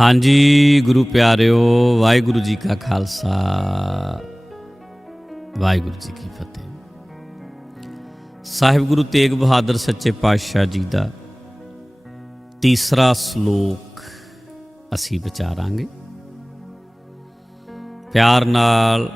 ਹਾਂਜੀ, ਗੁਰੂ ਪਿਆਰਿਓ, ਵਾਹਿਗੁਰੂ ਜੀ ਕਾ ਖਾਲਸਾ। ਵਾਹਿਗੁਰੂ ਜੀ ਕੀ ਫਤਿਹ। ਸਾਹਿਬ ਗੁਰੂ ਤੇਗ ਬਹਾਦਰ ਸੱਚੇ ਪਾਤਸ਼ਾਹ ਜੀ ਦਾ ਤੀਸਰਾ ਸ਼ਲੋਕ ਅਸੀਂ ਵਿਚਾਰਾਂਗੇ। ਪਿਆਰ ਨਾਲ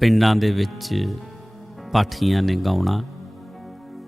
ਪਿੰਡਾਂ ਦੇ ਵਿੱਚ ਪਾਠੀਆਂ ਨੇ ਗਾਉਣਾ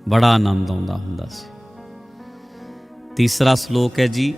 ਬੜਾ ਆਨੰਦ ਆਉਂਦਾ ਹੁੰਦਾ ਸੀ। ਤੀਸਰਾ ਸ਼ਲੋਕ ਹੈ ਜੀ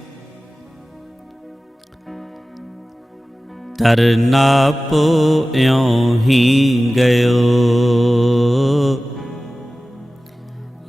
ਤਰਨਾ ਪੋਇਉ ਹੀ ਗਇਓ।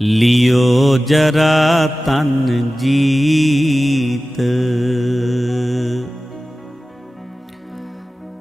ਲਿਓ ਜਰਾ ਤਨ ਜੀਤ।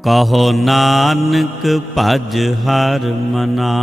ਕਹੋ ਨਾਨਕ ਭਜ ਹਰ ਮਨਾ।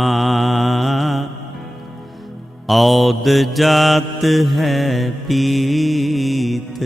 ਔਦ ਜਾਤ ਹੈ ਪੀਤ।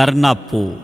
ਤਰਨਾਪੋ।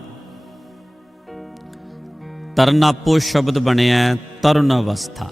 ਤਰਨਾਪੋ ਸ਼ਬਦ ਬਣਿਆ ਤਰੁਣ ਅਵਸਥਾ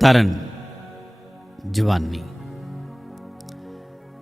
ਤਰਨ, ਜਵਾਨੀ।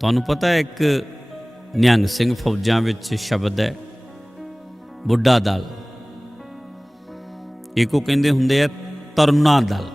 ਤੁਹਾਨੂੰ ਪਤਾ ਹੈ ਇੱਕ ਨਿਹੰਗ ਸਿੰਘ ਫੌਜਾਂ ਵਿੱਚ ਸ਼ਬਦ ਹੈ, ਬੁੱਢਾ ਦਲ। ਇੱਕੋ ਕਹਿੰਦੇ ਹੁੰਦੇ ਆ ਤਰੁਣਾ ਦਲ।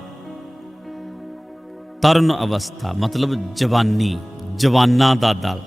ਤਰਨ ਅਵਸਥਾ, ਮਤਲਬ ਜਵਾਨੀ, ਜਵਾਨਾਂ ਦਾ ਦਲ,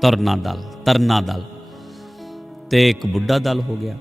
ਤਰਨਾ ਦਲ ਤਰਨਾ ਦਲ। ਤੇ ਇੱਕ ਬੁੱਢਾ ਦਲ ਹੋ ਗਿਆ।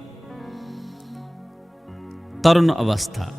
ਤਰਨ ਅਵਸਥਾ।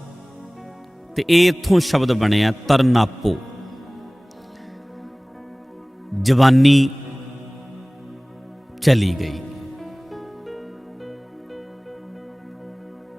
ਤੇ ਇਹ ਇਥੋਂ ਸ਼ਬਦ ਬਣਿਆ, ਤਰਨਾਪੋ। ਜਵਾਨੀ ਚਲੀ ਗਈ।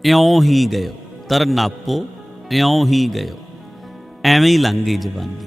ਇਉਂ ਹੀ ਗਇਓ ਤਰਨਾਪੋ, ਇਉਂ ਹੀ ਗਇਓ ਐਵੇਂ ਹੀ ਲੰਘ ਗਈ ਜਵਾਨੀ।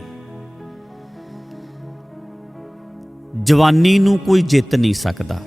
ਜਵਾਨੀ ਨੂੰ ਕੋਈ ਜਿੱਤ ਨਹੀਂ ਸਕਦਾ।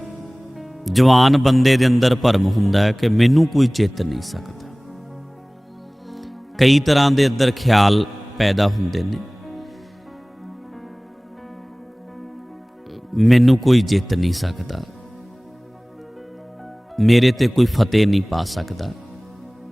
ਜਵਾਨ ਬੰਦੇ ਦੇ ਅੰਦਰ ਭਰਮ ਹੁੰਦਾ ਹੈ ਕਿ ਮੈਨੂੰ ਕੋਈ ਜਿੱਤ ਨਹੀਂ ਸਕਦਾ। ਕਈ ਤਰ੍ਹਾਂ ਦੇ ਅੰਦਰ ਖਿਆਲ ਪੈਦਾ ਹੁੰਦੇ ਨੇ। ਮੈਨੂੰ ਕੋਈ ਜਿੱਤ ਨਹੀਂ ਸਕਦਾ। ਮੇਰੇ ਤੇ ਕੋਈ ਫਤਿਹ ਨਹੀਂ ਪਾ ਸਕਦਾ।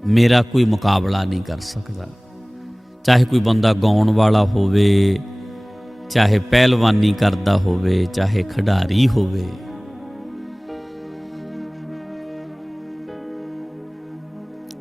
ਮੇਰਾ ਕੋਈ ਮੁਕਾਬਲਾ ਨਹੀਂ ਕਰ ਸਕਦਾ। ਚਾਹੇ ਕੋਈ ਬੰਦਾ ਗਾਉਣ ਵਾਲਾ ਹੋਵੇ, ਚਾਹੇ ਪਹਿਲਵਾਨੀ ਕਰਦਾ ਹੋਵੇ, ਚਾਹੇ ਖਿਡਾਰੀ ਹੋਵੇ।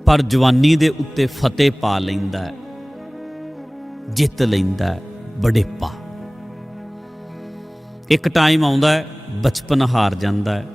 ਪਰ ਜਵਾਨੀ ਦੇ ਉੱਤੇ ਫਤਿਹ ਪਾ ਲੈਂਦਾ ਜਿੱਤ ਲੈਂਦਾ ਹੈ ਬੜੇਪਾ ਇੱਕ ਟਾਈਮ ਆਉਂਦਾ ਹੈ, ਬਚਪਨ ਹਾਰ ਜਾਂਦਾ ਹੈ,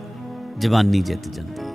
ਜਵਾਨੀ ਜਿੱਤ ਜਾਂਦੀ ਹੈ।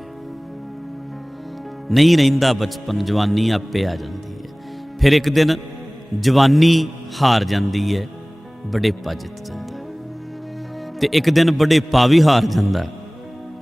ਨਹੀਂ ਰਹਿੰਦਾ ਬਚਪਨ, ਜਵਾਨੀ ਆਪੇ ਆ ਜਾਂਦੀ ਫਿਰ ਇੱਕ ਦਿਨ ਜਵਾਨੀ ਹਾਰ ਜਾਂਦੀ ਹੈ ਬੜੇਪਾ ਜਿੱਤ ਜਾਂਦਾ ਹੈ। ਤੇ ਇੱਕ ਦਿਨ ਬੜੇਪਾ ਵੀ ਹਾਰ ਜਾਂਦਾ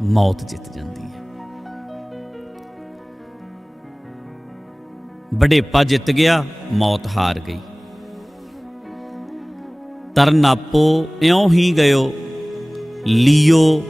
ਮੌਤ ਜਿੱਤ ਜਾਂਦੀ ਹੈ। ਬੜੇਪਾ ਜਿੱਤ ਗਿਆ, ਮੌਤ ਹਾਰ ਗਈ। ਤਰਨਾਪੋ ਇਉਂ ਹੀ ਗਇਓ, ਲਿਓ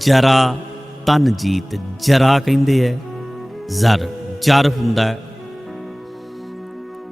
ਜਰਾ ਤਨ ਜੀਤ, ਜਰਾ ਕਹਿੰਦੇ ਐ, ਜ਼ਰ, ਜਰ ਹੁੰਦਾ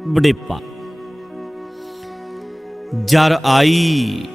ਬੜੇਪਾ ਜਰ ਆਈ,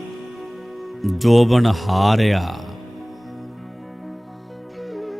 ਜੋਬਨ ਹਾਰਿਆ।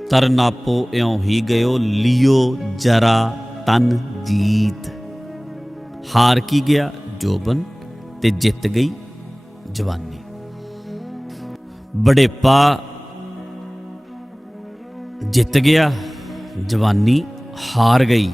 ਤਰਨਾਪੋ ਇਉਂ ਹੀ ਗਇਓ, ਲਿਓ ਜਰਾ ਤਨ ਜੀਤ। ਹਾਰ ਕੀ ਗਿਆ, ਜੋਬਨ? ਤੇ ਜਿੱਤ ਗਈ, ਜਵਾਨੀ। ਬੜੇਪਾ ਜਿੱਤ ਗਿਆ, ਜਵਾਨੀ ਹਾਰ ਗਈ।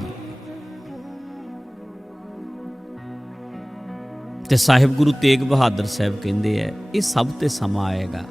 ਤੇ ਸਾਹਿਬ ਗੁਰੂ ਤੇਗ ਬਹਾਦਰ ਸਾਹਿਬ ਕਹਿੰਦੇ ਐ ਇਹ ਸਭ ਤੇ ਸਮਾਂ ਆਏਗਾ।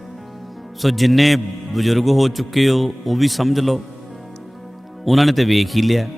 ਸੋ ਜਿੰਨੇ ਬਜ਼ੁਰਗ ਹੋ ਚੁੱਕੇ ਹੋ ਉਹ ਵੀ ਸਮਝ ਲਓ। ਉਹਨਾਂ ਨੇ ਤੇ ਵੇਖ ਹੀ ਲਿਆ।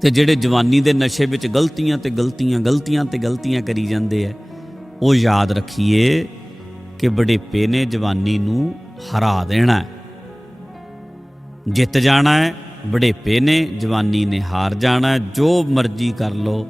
ਤੇ ਜਿਹੜੇ ਜਵਾਨੀ ਦੇ ਨਸ਼ੇ ਵਿੱਚ ਗਲਤੀਆਂ ਤੇ ਗਲਤੀਆਂ ਗਲਤੀਆਂ ਤੇ ਗਲਤੀਆਂ ਕਰੀ ਜਾਂਦੇ ਐ ਉਹ ਯਾਦ ਰੱਖੀਏ ਕਿ ਬੜੇਪੇ ਨੇ ਜਵਾਨੀ ਨੂੰ ਹਰਾ ਦੇਣਾ ਹੈ। ਜਿੱਤ ਜਾਣਾ ਹੈ ਬੜੇਪੇ ਨੇ ਜਵਾਨੀ ਨੇ ਹਾਰ ਜਾਣਾ ਜੋ ਮਰਜ਼ੀ ਕਰ ਲੋ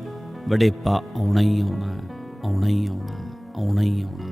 ਬੜੇਪਾ ਆਉਣਾ ਹੀ ਆਉਣਾ ਹੈ, ਆਉਣਾ ਹੀ ਆਉਣਾ ਆਉਣਾ ਹੀ ਆਉਣਾ।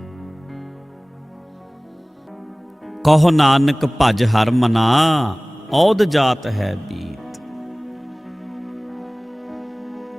ਕਹੋ ਨਾਨਕ ਭਜ ਹਰ ਮਨਾ ਔਦ ਜਾਤ ਹੈ ਬੀਤ।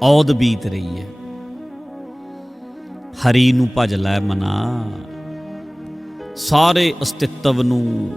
ਔਦ ਬੀਤ ਰਹੀ ਹੈ। ਹਰੀ ਨੂੰ ਭਜ ਲੈ ਮਨਾ। ਸਾਰੇ ਅਸਤਿਤਵ ਨੂੰ,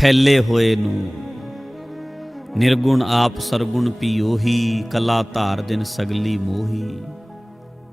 ਫੈਲੇ ਹੋਏ ਨੂੰ। ਨਿਰਗੁਣ ਆਪ ਸਰਗੁਣ ਪੀਓਹੀ, ਕਲਾ ਧਾਰ ਦਿਨ ਸਗਲੀ ਮੋਹੀ।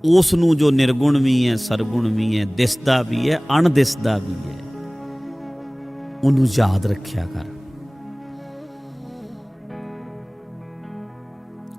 ਉਸ ਨੂੰ ਜੋ ਨਿਰਗੁਣ ਵੀ ਹੈ, ਸਰਗੁਣ ਵੀ ਹੈ, ਦਿਸਦਾ ਵੀ ਹੈ, ਅਣਦਿਸਦਾ ਵੀ ਹੈ, ਉਹਨੂੰ ਯਾਦ ਰੱਖਿਆ ਕਰ।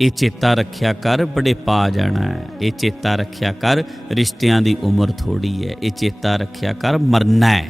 ਇਹ ਚੇਤਾ ਰੱਖਿਆ ਕਰ, ਬੜੇ ਪਾ ਜਾਣਾ ਹੈ। ਇਹ ਚੇਤਾ ਰੱਖਿਆ ਕਰ, ਰਿਸ਼ਤਿਆਂ ਦੀ ਉਮਰ ਥੋੜੀ ਹੈ। ਇਹ ਚੇਤਾ ਰੱਖਿਆ ਕਰ, ਮਰਨਾ ਹੈ।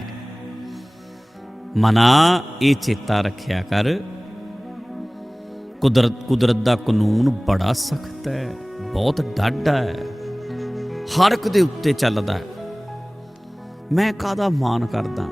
ਮਨਾ, ਇਹ ਚੇਤਾ ਰੱਖਿਆ ਕਰ। ਕੁਦਰਤ ਕੁਦਰਤ ਦਾ ਕਾਨੂੰਨ ਬੜਾ ਸਖਤ ਹੈ, ਬਹੁਤ ਡਾਢਾ ਹੈ। ਹਰ ਇੱਕ ਦੇ ਉੱਤੇ ਚੱਲਦਾ ਹੈ। ਮੈਂ ਕਾਦਾ ਮਾਨ ਕਰਦਾ?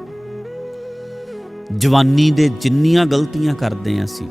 ਜਵਾਨੀ ਦੇ ਜਿੰਨੀਆਂ ਗਲਤੀਆਂ ਕਰਦੇ ਹਾਂ ਅਸੀਂ,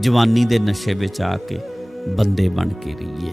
ਜਵਾਨੀ ਦੇ ਨਸ਼ੇ ਵਿੱਚ ਆ ਕੇ ਬੰਦੇ ਬਣ ਕੇ ਰਹੀਏ।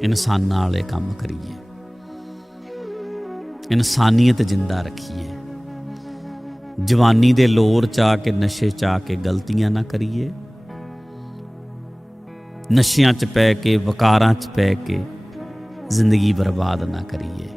ਇਨਸਾਨਾਂ ਵਾਲੇ ਕੰਮ ਕਰੀਏ। ਇਨਸਾਨੀਅਤ ਜਿੰਦਾ ਰੱਖੀਏ। ਜਵਾਨੀ ਦੇ ਲੋਰ ਚ ਆ ਕੇ, ਨਸ਼ੇ ਚ ਆ ਕੇ ਗਲਤੀਆਂ ਨਾ ਕਰੀਏ। ਨਸ਼ਿਆਂ ਚ ਪੈ ਕੇ, ਵਕਾਰਾਂ ਚ ਪੈ ਕੇ ਜ਼ਿੰਦਗੀ ਬਰਬਾਦ ਨਾ ਕਰੀਏ।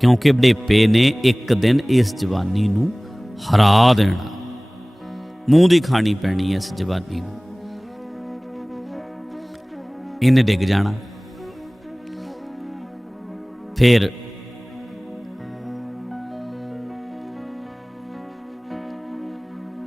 ਕਿਉਂਕਿ ਬੜੇਪੇ ਨੇ ਇੱਕ ਦਿਨ ਇਸ ਜਵਾਨੀ ਨੂੰ ਹਰਾ ਦੇਣਾ। ਮੂੰਹ ਦੀ ਖਾਣੀ ਪੈਣੀ ਇਸ ਜਵਾਨੀ ਨੂੰ। ਇਹਨੇ ਡਿੱਗ ਜਾਣਾ। ਫਿਰ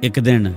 ਇੱਕ ਦਿਨ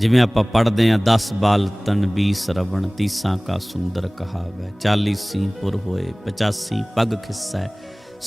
ਜਿਵੇਂ ਆਪਾਂ ਪੜ੍ਹਦੇ ਆਂ 10 ਬਾਲ ਤਨ 20 ਰਵਣ, ਤੀਸਾਂ ਕਾ ਸੁੰਦਰ ਕਹਾਵੈ 40 ਸੀਪੁਰ ਹੋਏ 85 ਪੱਗ ਖਿਸੈ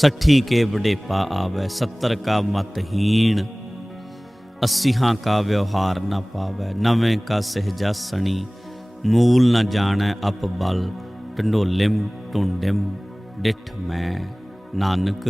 60 ਕੇ ਵਡੇਪਾ ਆਵੈ 70 ਕਾ ਮਤਹੀਣ ਅੱਸੀਹਾਂ ਕਾ ਵਿਵਹਾਰ ਨਾ ਪਾਵੈ, ਨਵੇਂ ਕਾ ਸਹਜਾਸਣੀ ਮੂਲ ਨਾ ਜਾਣੈ ਅਪ ਬਲ ਟੰਡੋਲਿਮ ਟੁੰਡਿਮ ਡਿਠ ਮੈਂ, ਨਾਨਕ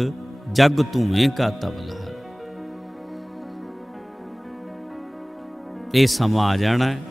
ਜਗ ਧੂਏ ਕਾ ਤਬਲਾ ਇਹ ਸਮਾਂ ਆ ਜਾਣਾ ਹੈ।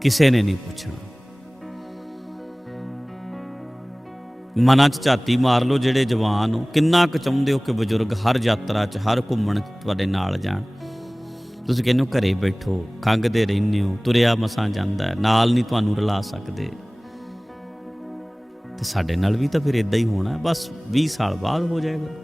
ਕਿਸੇ ਨੇ ਨਹੀਂ ਪੁੱਛਣਾ। ਮਨਾਂ 'ਚ ਝਾਤੀ ਮਾਰ ਲਓ ਜਿਹੜੇ ਜਵਾਨ ਹੋ। ਕਿੰਨਾ ਕੁ ਚਾਹੁੰਦੇ ਹੋ ਕਿ ਬਜ਼ੁਰਗ ਹਰ ਯਾਤਰਾ 'ਚ, ਹਰ ਘੁੰਮਣ 'ਚ ਤੁਹਾਡੇ ਨਾਲ ਜਾਣ। ਤੁਸੀਂ ਕਹਿੰਦੇ ਹੋ ਘਰੇ ਬੈਠੋ ਖੰਗਦੇ ਰਹਿੰਦੇ ਹੋ, ਤੁਰਿਆ ਮਸਾਂ ਜਾਂਦਾ ਨਾਲ ਨਹੀਂ ਤੁਹਾਨੂੰ ਰਲਾ ਸਕਦੇ। ਤੇ ਸਾਡੇ ਨਾਲ ਵੀ ਤਾਂ ਫਿਰ ਇਦਾਂ ਹੀ ਹੋਣਾ ਬਸ 20 ਸਾਲ ਬਾਅਦ ਹੋ ਜਾਏਗਾ।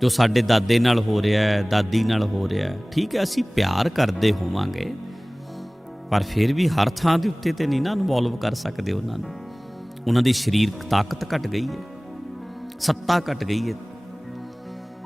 ਜੋ ਸਾਡੇ ਦਾਦੇ ਨਾਲ ਹੋ ਰਿਹਾ ਹੈ, ਦਾਦੀ ਨਾਲ ਹੋ ਰਿਹਾ ਹੈ, ਠੀਕ ਹੈ, ਅਸੀਂ ਪਿਆਰ ਕਰਦੇ ਹੋਵਾਂਗੇ, ਪਰ ਫਿਰ ਵੀ ਹਰ ਥਾਂ ਦੇ ਉੱਤੇ ਤੇ ਨਹੀਂ ਨਾ ਇਨਵੋਲਵ ਕਰ ਸਕਦੇ ਉਹਨਾਂ ਨੂੰ। ਉਹਨਾਂ ਦੀ ਸਰੀਰਕ ਤਾਕਤ ਘਟ ਗਈ ਹੈ, ਸੱਤਾ ਘਟ ਗਈ ਹੈ,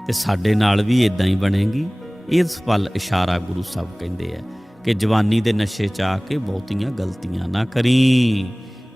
ਤੇ ਸਾਡੇ ਨਾਲ ਵੀ ਇਦਾਂ ਹੀ ਬਣੇਗੀ। ਇਸ ਪਲ ਇਸ਼ਾਰਾ ਗੁਰੂ ਸਾਹਿਬ ਕਹਿੰਦੇ ਆ ਕਿ ਜਵਾਨੀ ਦੇ ਨਸ਼ੇ ਚ ਆ ਕੇ ਬਹੁਤੀਆਂ ਗਲਤੀਆਂ ਨਾ ਕਰੀ।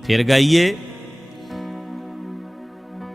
ਫਿਰ ਗਾਈਏ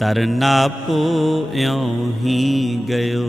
ਤਰਨਾ ਪੋ ਇਉਂ ਹੀ ਗਇਓ।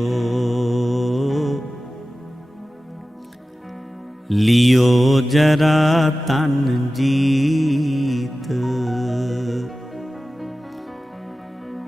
ਲਿਓ ਜਰਾ ਤਨ ਜੀਤ।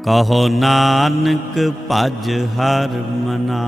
ਕਹੋ ਨਾਨਕ ਭਜ ਹਰ ਮਨਾ।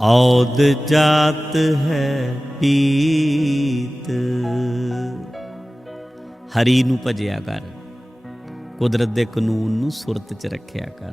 ਔਦ ਜਾਤ ਹੈ ਪੀਤ। ਹਰੀ ਨੂੰ ਭਜਿਆ ਕਰ। ਕੁਦਰਤ ਦੇ ਕਾਨੂੰਨ ਨੂੰ ਸੁਰਤ 'ਚ ਰੱਖਿਆ ਕਰ।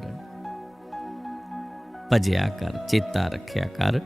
ਭਜਿਆ ਕਰ, ਚੇਤਾ ਰੱਖਿਆ ਕਰ,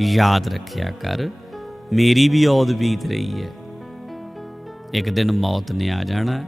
ਯਾਦ ਰੱਖਿਆ ਕਰ। ਮੇਰੀ ਵੀ ਔਦ ਬੀਤ ਰਹੀ ਹੈ। ਇੱਕ ਦਿਨ ਮੌਤ ਨੇ ਆ ਜਾਣਾ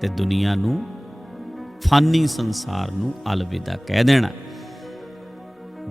ਤੇ ਦੁਨੀਆ ਨੂੰ ਫਾਨੀ ਸੰਸਾਰ ਨੂੰ ਅਲਵਿਦਾ ਕਹਿ ਦੇਣਾ।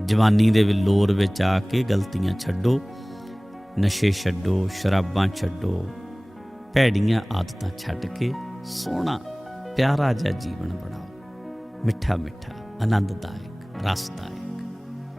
ਜਵਾਨੀ ਦੇ ਲੋਰ ਵਿੱਚ ਆ ਕੇ ਗਲਤੀਆਂ ਛੱਡੋ, ਨਸ਼ੇ ਛੱਡੋ, ਸ਼ਰਾਬਾਂ ਛੱਡੋ, ਭੈੜੀਆਂ ਆਦਤਾਂ ਛੱਡ ਕੇ ਸੋਹਣਾ ਪਿਆਰਾ ਜਿਹਾ ਜੀਵਨ ਬਣਾਓ। ਮਿੱਠਾ ਮਿੱਠਾ, ਆਨੰਦਦਾਇਕ, ਰਸਦਾਇਕ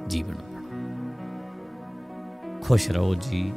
ਜੀਵਨ ਬਣਾਓ। ਖੁਸ਼ ਰਹੋ ਜੀ।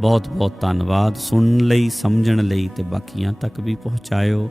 ਬਹੁਤ ਬਹੁਤ ਧੰਨਵਾਦ। ਸੁਣਨ ਲਈ, ਸਮਝਣ ਲਈ ਤੇ ਬਾਕੀਆਂ ਤੱਕ ਵੀ ਪਹੁੰਚਾਇਓ।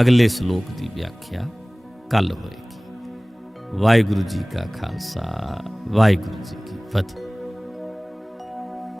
ਅਗਲੇ ਸ਼ਲੋਕ ਦੀ ਵਿਆਖਿਆ ਕੱਲ ਹੋਏਗੀ। ਵਾਹਿਗੁਰੂ ਜੀ ਕਾ ਖਾਲਸਾ, ਵਾਹਿਗੁਰੂ ਜੀ ਕੀ ਫਤਿਹ।